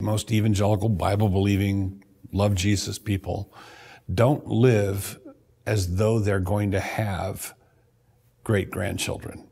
most evangelical, Bible believing, love Jesus people don't live as though they're going to have great grandchildren.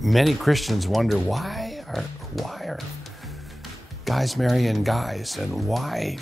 Many Christians wonder why are why are guys marrying guys and why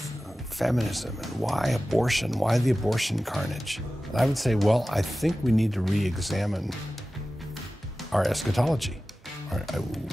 feminism and why abortion, why the abortion carnage? And I would say, well, I think we need to re-examine our eschatology.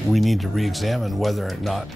We need to re-examine whether or not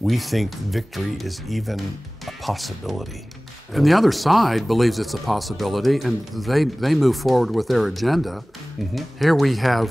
we think victory is even a possibility. And the other side believes it's a possibility, and they, they move forward with their agenda. Mm-hmm. Here we have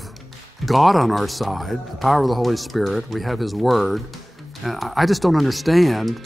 God on our side, the power of the Holy Spirit, we have His Word, and I just don't understand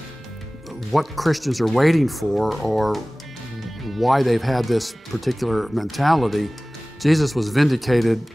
what Christians are waiting for or why they've had this particular mentality. Jesus was vindicated,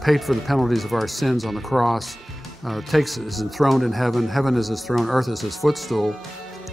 paid for the penalties of our sins on the cross, uh, takes is enthroned in heaven, heaven is his throne, earth is his footstool.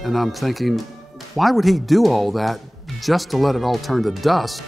And I'm thinking, why would he do all that just to let it all turn to dust